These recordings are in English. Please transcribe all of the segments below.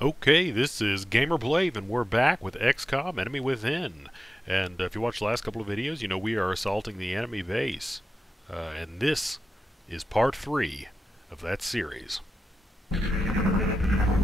Okay, this is Gamerblave, and we're back with XCOM Enemy Within. And uh, if you watched the last couple of videos, you know we are assaulting the enemy base. Uh, and this is part three of that series.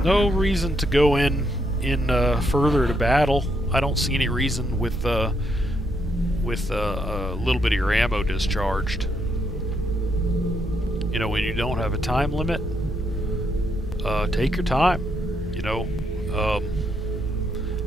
No reason to go in in uh, further to battle. I don't see any reason with uh, with uh, a little bit of your ammo discharged. You know, when you don't have a time limit, uh, take your time know, um,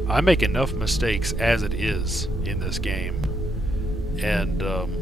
I make enough mistakes as it is in this game, and um,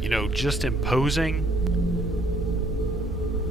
you know, just imposing,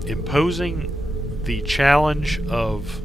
imposing the challenge of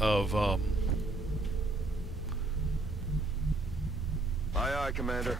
of um, Aye, aye, Commander.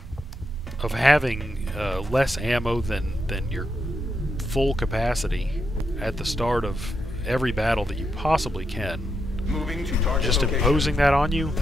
of having uh, less ammo than than your full capacity at the start of every battle that you possibly can. Moving to target Just location. imposing that on you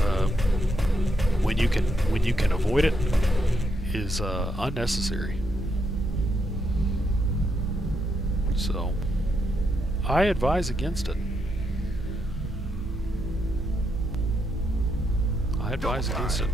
uh, when you can when you can avoid it is uh, unnecessary. So I advise against it. I advise against it.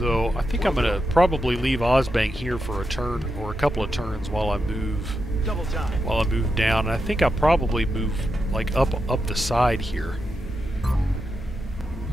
So I think I'm gonna probably leave Ozbang here for a turn or a couple of turns while I move Double time. while I move down. And I think I'll probably move like up up the side here.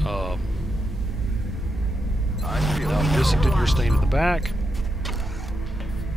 Um, I feel now, it. Vissington, you're staying in the back.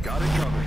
Got it covered.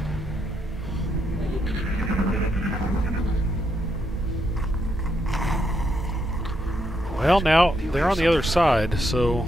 Well, now they're on the other side, so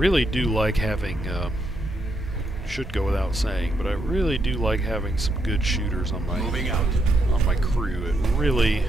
really do like having. Uh, should go without saying, but I really do like having some good shooters on my Moving out. on my crew. It really.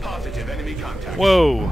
Positive enemy contact. Whoa!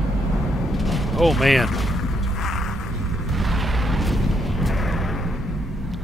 Oh man.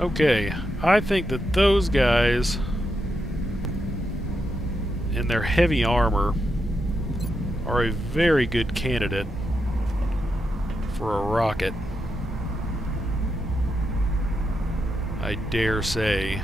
Okay, I think that those guys in their heavy armor are a very good candidate for a rocket. I dare say.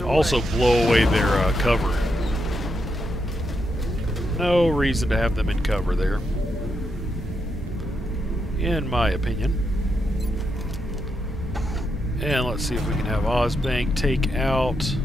Also blow away their uh, cover. No reason to have them in cover there. In my opinion. And let's see if we can have Ozbang take out...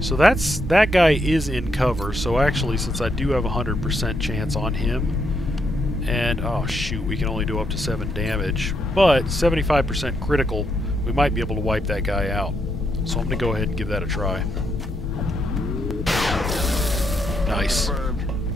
So that's that guy is in cover, so actually since I do have a 100% chance on him, and oh shoot, we can only do up to 7 damage, but 75% critical, we might be able to wipe that guy out. So I'm going to go ahead and give that a try. Nice.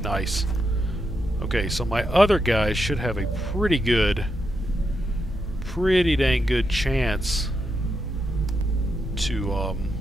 Nice. Okay, so my other guys should have a pretty good, pretty dang good chance to, um,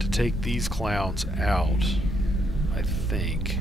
to take these clowns out, I think.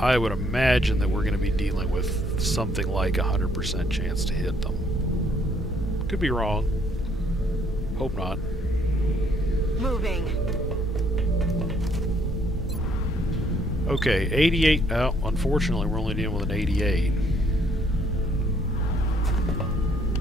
I would imagine that we're going to be dealing with something like a 100% chance to hit them. Could be wrong. Hope not. Moving. Okay, 88. Oh, unfortunately, we're only dealing with an 88.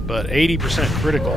But 80% critical.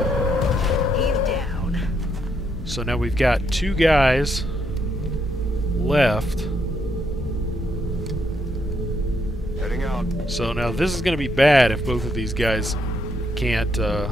He's down. So now we've got two guys left. Out. So now this is going to be bad if both of these guys can't uh,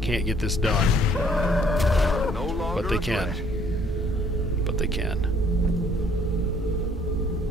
can't get this done. No But they can. But they can.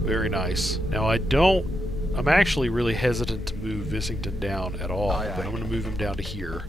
Very nice. Now I don't. I'm actually really hesitant to move Vissington down at all, Aye, but aye. I'm going to move him down to here.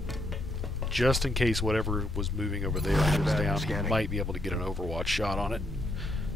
Just in case whatever was moving over there goes down, he might be able to get an Overwatch shot on it.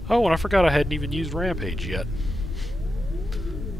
Oh, and I forgot I hadn't even used Rampage yet.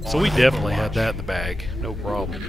So we definitely had that in the bag. No problem.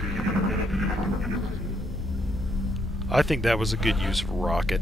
I think that was a good use of a rocket,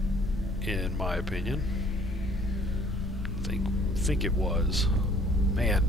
in my opinion. Think think it was. Man.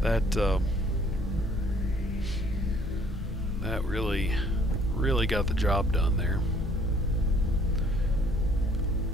That um, that really really really got the job done there.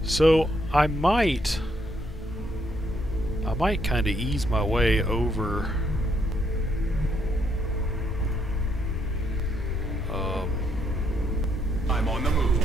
So I might I might kind of ease my way over um, I'm on the move.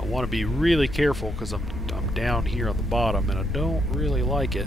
I want to be really careful because I'm I'm down here on the bottom and I don't really like it.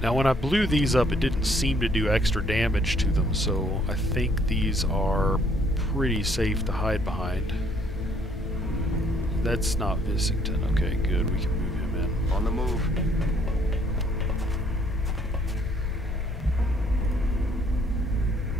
Now when I blew these up it didn't seem to do extra damage to them so I think these are pretty safe to hide behind. That's not Vissington. Okay, good. We can move him in. On the move.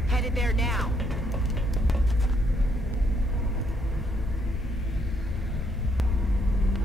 Headed there now.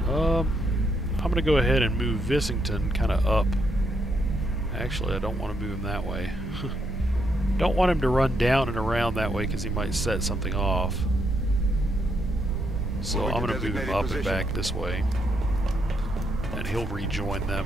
Um, I'm going to go ahead and move Vissington kind of up. Actually, I don't want to move him that way. don't want him to run down and around that way because he might set something off. So I'm going to move him up and back this way. And he'll rejoin them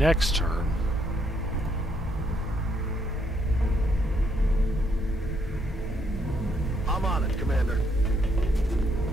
next turn. I'm on it, Commander.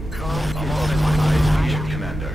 Come I'm on it, my eyes vision, Commander.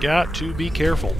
Got to be careful.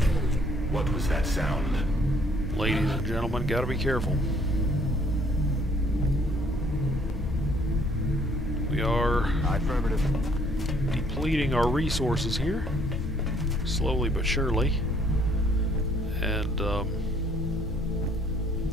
What was that sound? Ladies and gentlemen, got to be careful. We are depleting our resources here, slowly but surely. And um,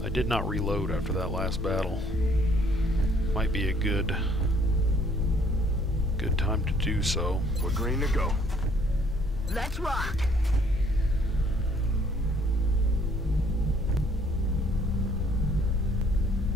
I did not reload after that last battle. Might be a good, good time to do so. We're green to go. Let's rock.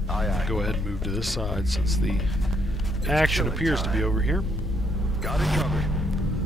Aye, aye. Go ahead and move to this side since the action killing appears to be over here. Got it covered.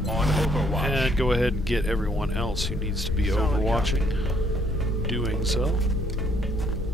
On Overwatch. And go ahead and get everyone else who needs to be Solid overwatching doing so.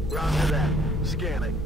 Roger that. Scanning.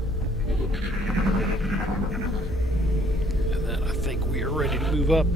And then I think we are ready to move up.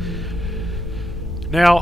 Now,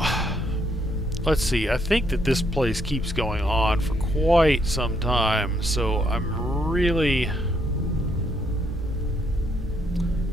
let's see. I think that this place keeps going on for quite some time, so I'm really...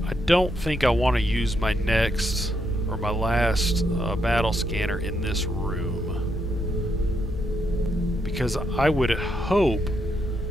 I don't think I want to use my next or my last uh, battle scanner in this room. Because I would hope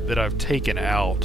that I've taken out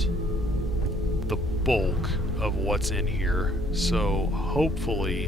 the bulk of what's in here. So hopefully,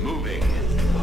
Moving.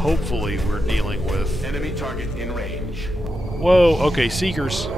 Hopefully we're dealing with. Enemy target in range. Whoa, okay, Seekers.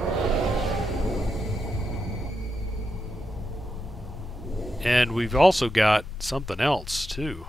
And we've also got something else, too.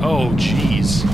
Oh, jeez.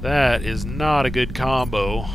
That is not a good combo.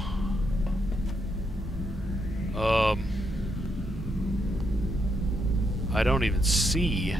I don't even see.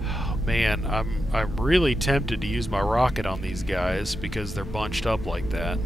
Man, I'm I'm really tempted to use my rocket on these guys because they're bunched up like that.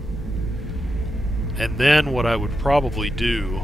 And then what I would probably do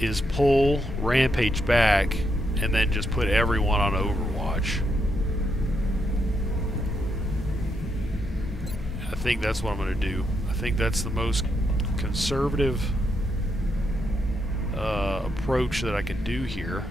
is pull Rampage back and then just put everyone on Overwatch. I think that's what I'm going to do. I think that's the most conservative uh, approach that I can do here.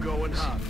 Going hot.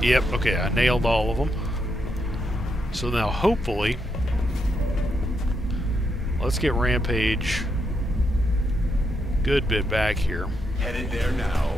Yep, okay, I nailed all of them. So now, hopefully, let's get Rampage good bit back here. Headed there now.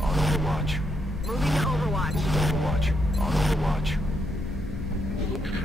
On Overwatch. Moving to Overwatch. Overwatch. On Overwatch.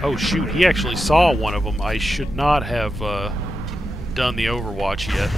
Oh shoot, he actually saw one of them. I should not have uh, done the Overwatch yet.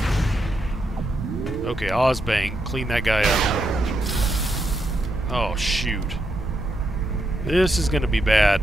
Okay, Ozbang, clean that guy up. Oh shoot. This is gonna be bad.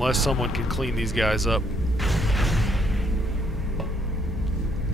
Unless someone can clean these guys up.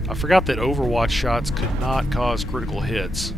I forgot that Overwatch shots could not cause critical hits.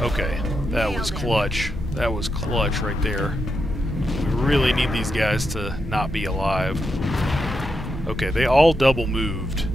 Okay, that was clutch. That was clutch right there. We really need these guys to not be alive. Okay, they all double moved.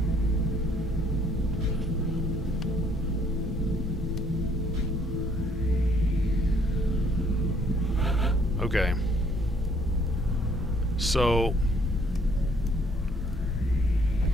So,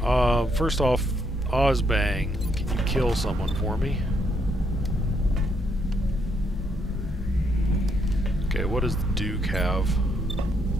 uh, first off, Ozbang, can you kill someone for me? Okay, what does the Duke have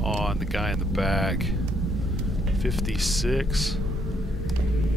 on the guy in the back? 56.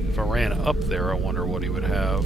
If I ran up there, I wonder what he would have.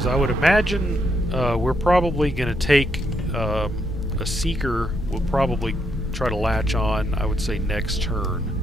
So I would imagine uh, we're probably going to take um, a Seeker, we'll probably try to latch on, I would say, next turn.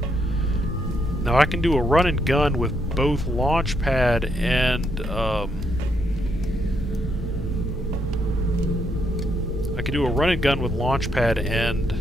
Now I can do a run and gun with both launch pad and um, I could do a run and gun with launch pad and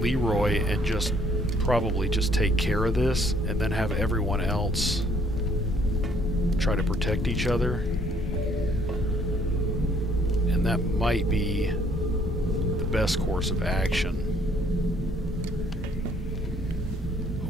Leroy and just probably just take care of this and then have everyone else try to protect each other. And that might be the best course of action.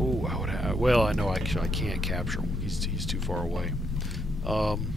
Oh, I would have. Well, I know I, I can't capture him. He's, he's too far away. Um,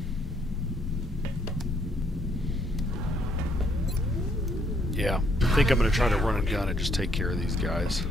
yeah, I think I'm going to try to run and gun and just take care of these guys.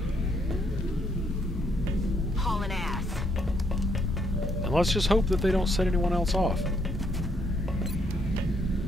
And let's just hope that they don't set anyone else off.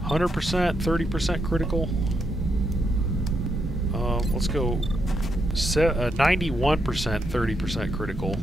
100%, 30% critical. Um, let's go uh, 91%, 30% critical.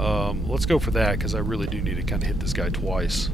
Um, let's go for that because I really do need to kind of hit this guy twice.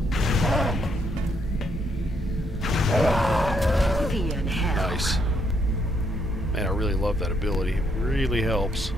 Nice. Man, I really love that ability. It really helps.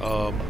Um,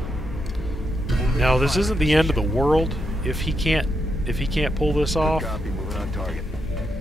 now this isn't the end of the world if he can't if he can't pull this off, Copy, moving on target.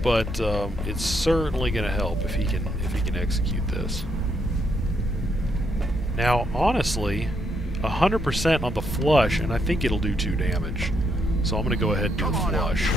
but um, it's certainly going to help if he can if he can execute this. Now, honestly, 100% on the flush, and I think it'll do two damage. So I'm going to go ahead and do a flush.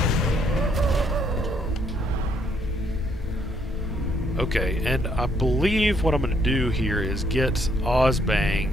Okay, and I believe what I'm going to do here is get Ozbang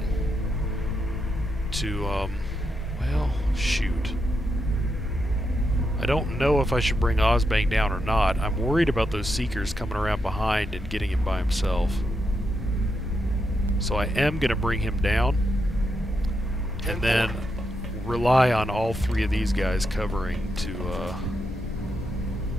to, um, well, shoot. I don't know if I should bring Ozbang down or not. I'm worried about those Seekers coming around behind and getting him by himself. So I am going to bring him down. And then rely on all three of these guys covering to, uh,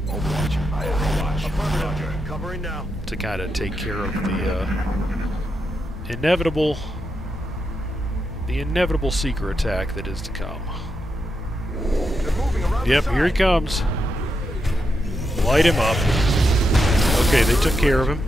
Overwatch. Overwatch. Covering now. to kind of take care of the uh, inevitable the inevitable seeker attack that is to come. They're moving around Yep, here he comes. Light him up. Okay, they took care of him.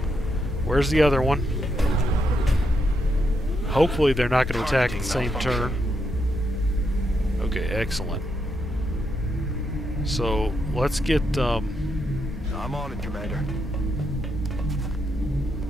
Where's the other one? Hopefully they're not going to attack at the same turn. Okay, excellent. So let's get um, I'm on it, Commander.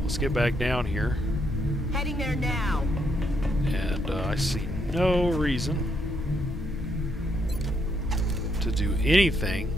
let's get back down here. Heading there now. And uh, I see no reason to do anything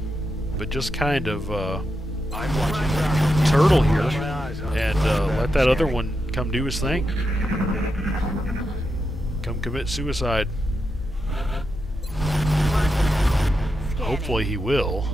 but just kind of uh, turtle here and uh, let that other one come do his thing. Come commit suicide. Hopefully he will.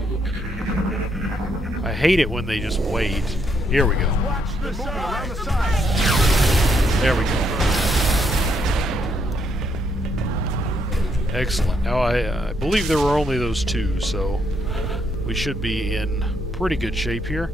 I hate it when they just wait. Here we go. There we go. Excellent. Now, I, I believe there were only those two, so we should be in pretty good shape here.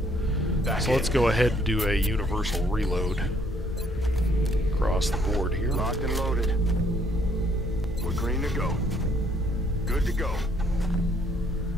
Back So in. let's go ahead and do a universal reload across the board here. Locked and loaded. We're green to go. Good to go.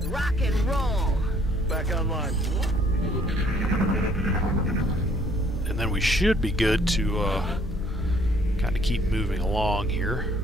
Rock and roll. Back online. And then we should be good to uh, kind of keep moving along here.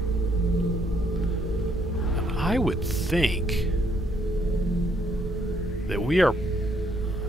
I would think that we are.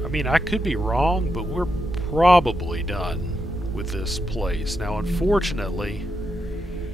I mean, I could be wrong, but we're probably done with this place. Now, unfortunately,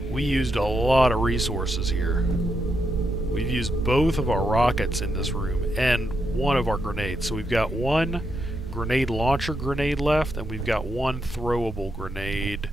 we used a lot of resources here. We've used both of our rockets in this room and one of our grenades. So we've got one grenade launcher grenade left, and we've got one throwable grenade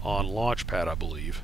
on launch pad, I believe.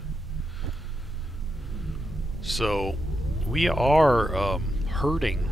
So we are um, hurting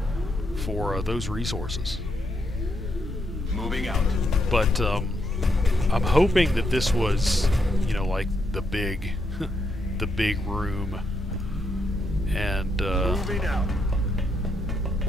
for uh, those resources. Moving out. But um, I'm hoping that this was, you know, like the big, the big room, and uh,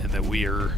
and that we are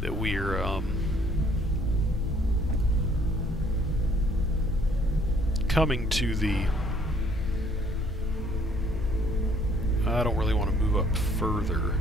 that we are um, coming to the. I don't really want to move up further.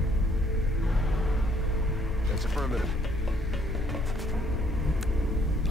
That's affirmative.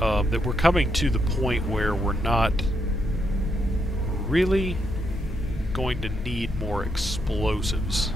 um, that we're coming to the point where we're not really going to need more explosives.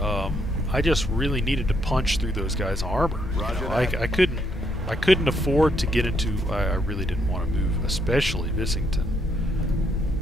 Um, I just really needed to punch through those guys' armor. You know, I. I couldn't, I couldn't afford to get into. I, I really didn't want to move, especially Vissington.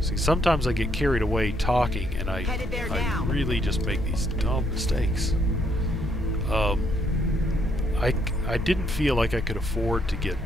See, sometimes I get carried away talking, and I, I really just make these dumb mistakes. Um, I, I didn't feel like I could afford to get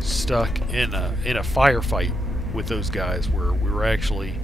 stuck in a in a firefight with those guys where we were actually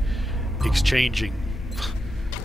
exchanging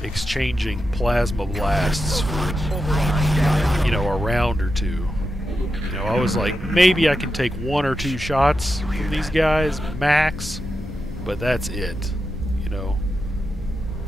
exchanging plasma blasts for you know a round or two. You know, I was like, maybe I can take one or two shots from these guys max, but that's it. You know.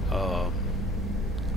Um,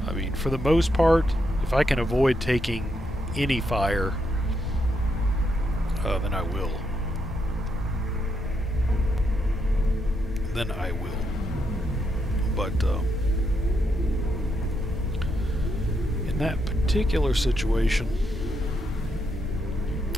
I mean, for the most part, if I can avoid taking any fire, uh, then I will. Then I will. But um, in that particular situation,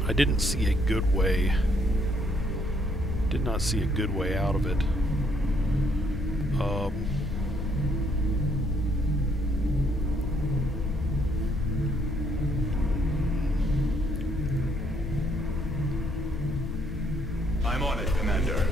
I didn't see a good way. Did not see a good way out of it. Um, I'm on it, Commander.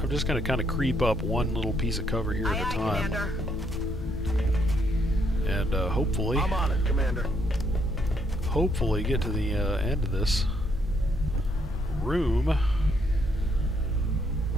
I'm just going to kind of creep up one little piece of cover here Aye, at aye, a time, Commander. and uh, hopefully, I'm on it, Commander. hopefully get to the uh, end of this room.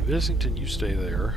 Vissington, you stay there.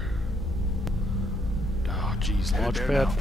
There launchpad.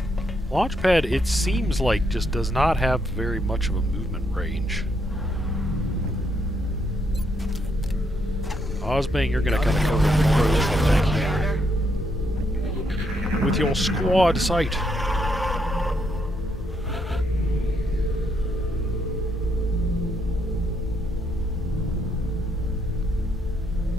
Launchpad, it seems like just does not have very much of a movement range. Ozbang, you're gonna kind of cover the approach from back here with your squad sight.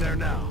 There now.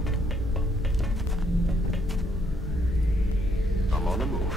I'm on the move.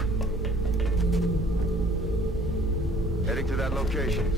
Heading to that location.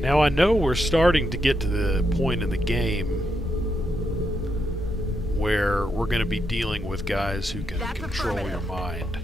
Now I know we're starting to get to the point in the game where we're going to be dealing with guys who can That's control your mind.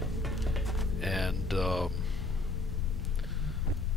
And, um,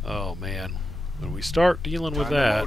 oh man, when we start dealing with that,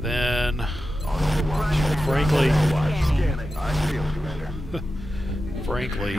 then, On the watch. frankly, Scanning. I feel, Commander. frankly,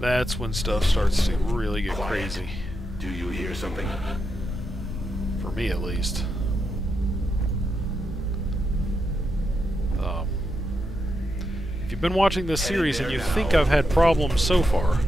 that's when stuff starts to really get crazy. Do you hear something? For me, at least. Um, if you've been watching this series and you think I've had problems so far,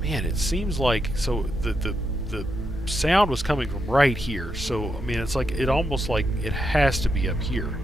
man, it seems like so the the the sound was coming from right here. So I mean, it's like it almost like it has to be up here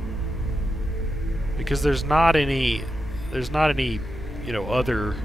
because there's not any there's not any you know other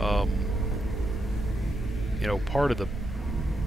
um, you know, part of the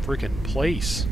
freaking place.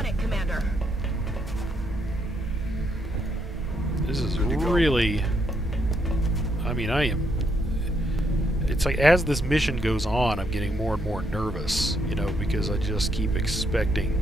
I'm on it, Commander. This is Good to go. really. I mean, I am. It's like as this mission goes on, I'm getting more and more nervous, you know, because I just keep expecting.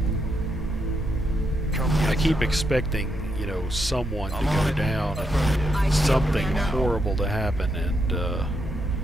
I keep expecting, you know, someone to go down and Affirmative. I see something over there now. horrible to happen, and uh,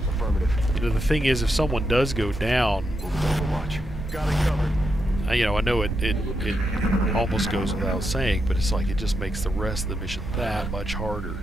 Affirmative. you know, the thing is, if someone does go down, Move to Overwatch. Got it covered. I- you know, I know it, it it almost goes without saying, but it's like it just makes the rest of the mission that much harder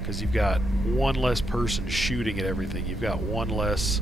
because you've got one less person shooting at everything. You've got one less,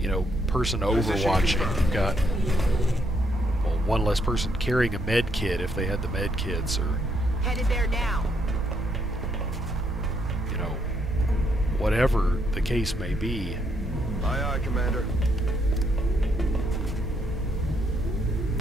you know, person overwatching. You've got well, one less person carrying a med kit if they had the med kits, or Headed there now. you know, whatever the case may be. Aye, aye, Commander.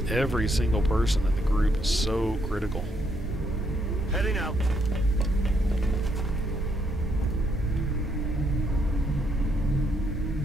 Every single person in the group is so critical. Heading out.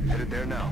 Headed there now.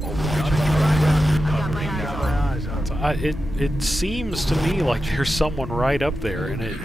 It. I got my eyes Got on. my eyes on. So I, it it seems to me like there's someone right up there, and it.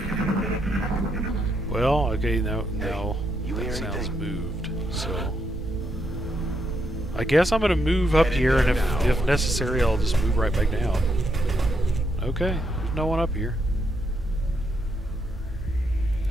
Well, okay, no, no, that sounds moved. So I guess I'm gonna move up here, and if now. if necessary, I'll just move right back down. Okay, there's no one up here.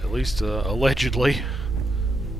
At least uh, allegedly,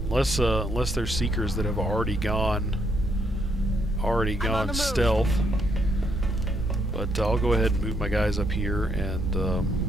unless uh, unless there's seekers that have already gone, already gone stealth. But I'll go ahead and move my guys up here and um,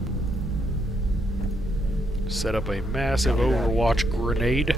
set up a massive Overwatch grenade.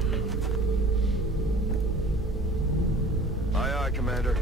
Commander.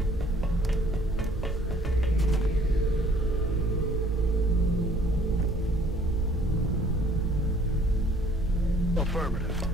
Affirmative.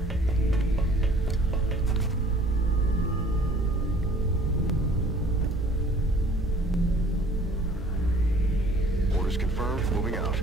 Orders confirmed. Moving out.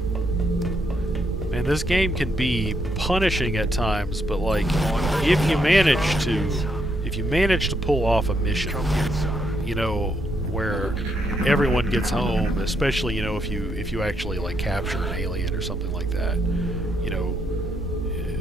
And this game can be punishing at times, but like if you manage to if you manage to pull off a mission, Come get some. You know, where everyone gets home, especially, you know, if you if you actually like capture an alien or something like that, you know,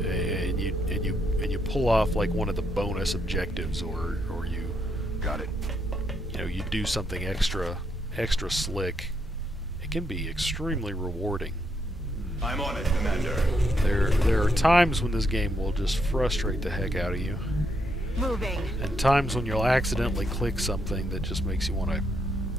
and you and you and you pull off like one of the bonus objectives or or you Got it. you know, you do something extra extra slick, it can be extremely rewarding. I'm on it, Commander. There there are times when this game will just frustrate the heck out of you, Moving. and times when you'll accidentally click something that just makes you want to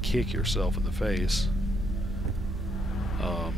kick yourself in the face. Um,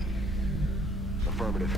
Affirmative.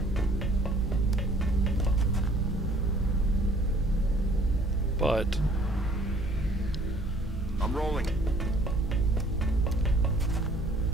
but I'm rolling.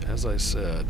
as I said,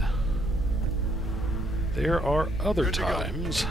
there are other Good go. times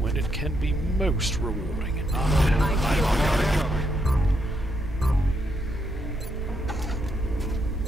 when it can be most rewarding. I see over Got there. it covered.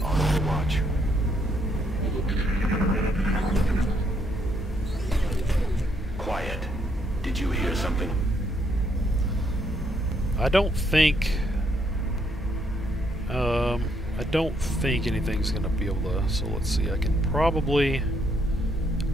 On Overwatch. Quiet. Did you hear something? I don't think. Um, I don't think anything's gonna be able to. So let's see. I can probably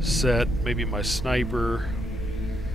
set maybe my sniper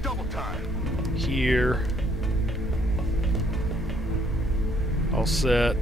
Double time. here. I'll set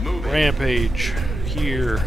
Moving. rampage here.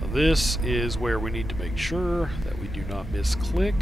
Now this is where we need to make sure that we do not misclick.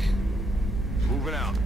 Moving out.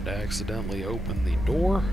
and accidentally open the door.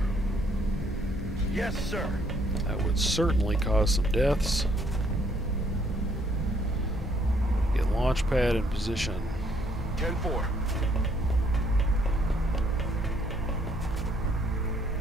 Yes, sir. That would certainly cause some deaths. Get launch pad in position. 10-4.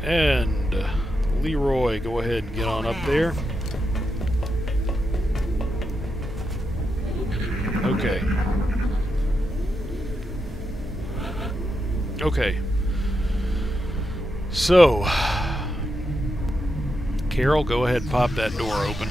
And uh, Leroy, go ahead and get on up there. Okay. Okay. So, Carol, go ahead and pop that door open.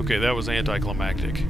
Okay, that was anticlimactic.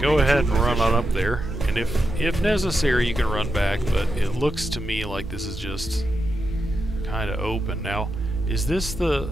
Go ahead and run on up there And if, if necessary, you can run back, but it looks to me like this is just kind of open. Now, is this the...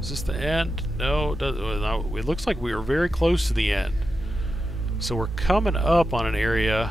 Is this the end? No, it, no, it looks like we are very close to the end. So we're coming up on an area...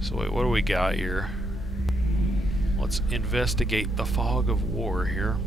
So wait, what do we got here? Let's investigate the fog of war here.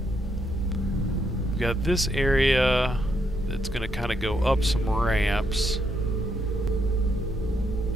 We've got this area that's going to kind of go up some ramps.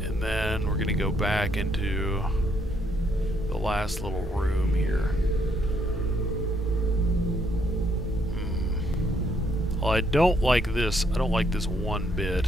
And then we're going to go back into the last little room here. Hmm. Well, I don't like this. I don't like this one bit.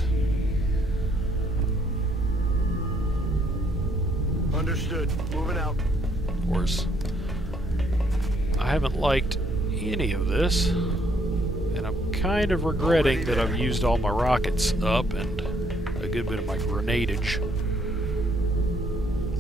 Understood. Moving out. Course. I haven't liked any of this. And I'm kind of regretting that I've used all my rockets up and a good bit of my grenadage.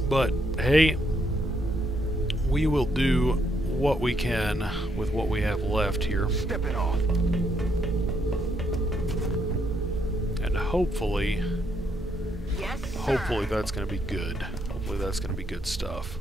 But, hey, we will do what we can with what we have left here. Stepping off. And hopefully, Yes, hopefully that's going to be good. Hopefully that's going to be good stuff.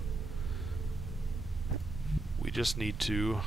We just need to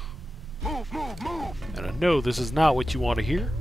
Move, move, move. And I know this is not what you want to hear.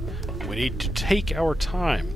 We need to take our time.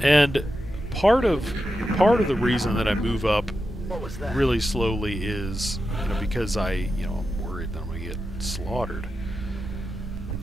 And part of part of the reason that I move up What was that? really slowly is, you know, because I, you know, I'm worried that I'm gonna get slaughtered.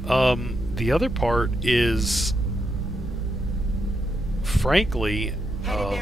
Um, the other part is, frankly, um,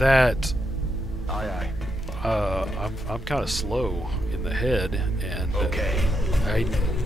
that Aye, aye. uh, I'm I'm kind of slow in the head, and Okay. I,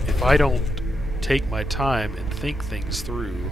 if I don't take my time and think things through,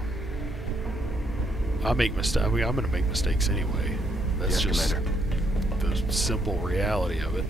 I make mistakes. I mean, I'm going to make mistakes anyway. That's Yes, just Commander. the simple reality of it.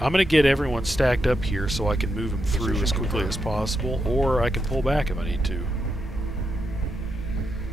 I'm going to get everyone stacked up here so I can move them through as quickly as possible, or I can pull back if I need to.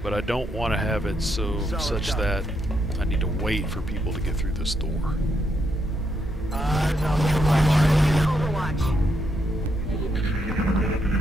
But I don't want to have it so Solid such that I need to wait for people to get through this door.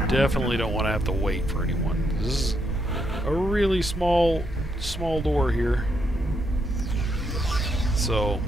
Definitely don't want to have to wait for anyone. This is a really small, small door here. So,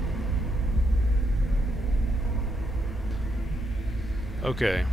okay.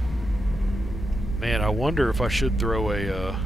Man, I wonder if I should throw a uh,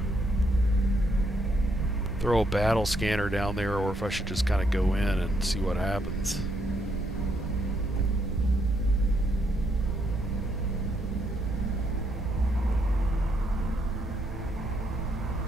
throw a battle scanner down there, or if I should just kind of go in and see what happens.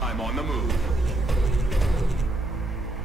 I'm on the move.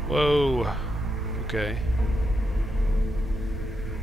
Whoa. Okay.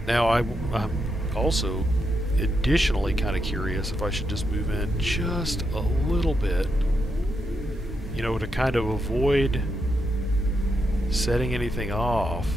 Now I, am also additionally kind of curious if I should just move in just a little bit. You know, to kind of avoid setting anything off.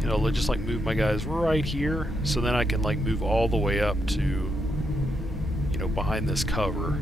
You know, let's just like move my guys right here, so then I can like move all the way up to, you know, behind this cover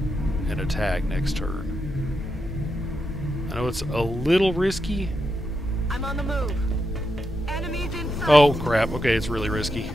and attack next turn. I know it's a little risky. I'm on the move. Enemies in sight. Oh crap, okay, it's really risky.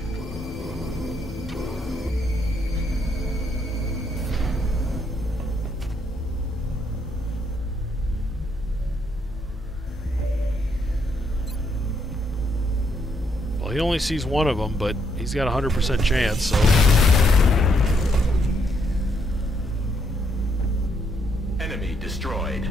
He only sees one of them, but he's got a 100% chance, so... Enemy destroyed.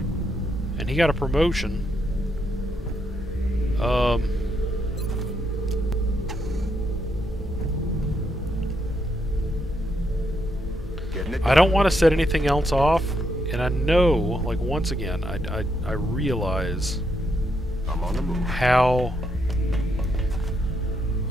And he got a promotion. Um... I don't want to set anything else off, and I know, like, once again, I, I, I realize I'm on the move. how,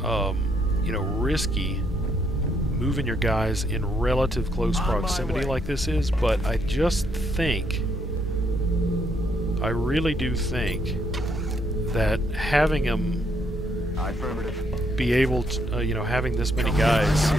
um, you know, risky moving your guys in relative close On proximity like this is, but I just think, I really do think that having them be able to, uh, you know, having this many guys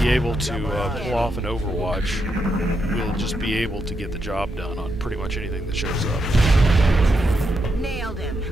be able to uh, pull off an Overwatch will just be able to get the job done on pretty much anything that shows up. Nailed him.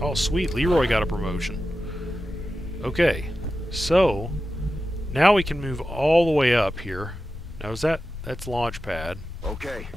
Oh, sweet. Leroy got a promotion. Okay. So, Now we can move all the way up here. Now is that that's launch pad. Okay.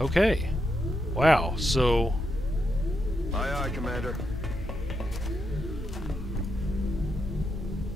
Okay. Wow. So Aye, aye, Commander.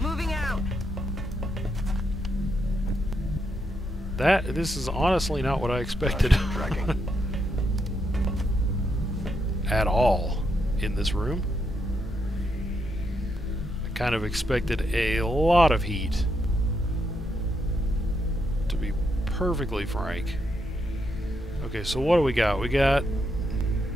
Moving out. that this is honestly not what I expected at all in this room. Kind of expected a lot of heat. To be perfectly frank. Okay, so what do we got? We got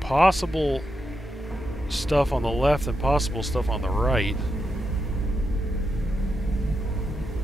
possible stuff on the left and possible stuff on the right.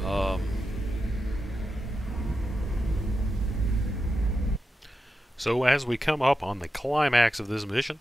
Um, so as we come up on the climax of this mission,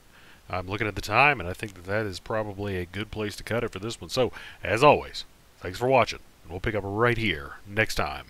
I'm looking at the time, and I think that that is probably a good place to cut it for this one. So, as always, thanks for watching, and we'll pick up right here next time.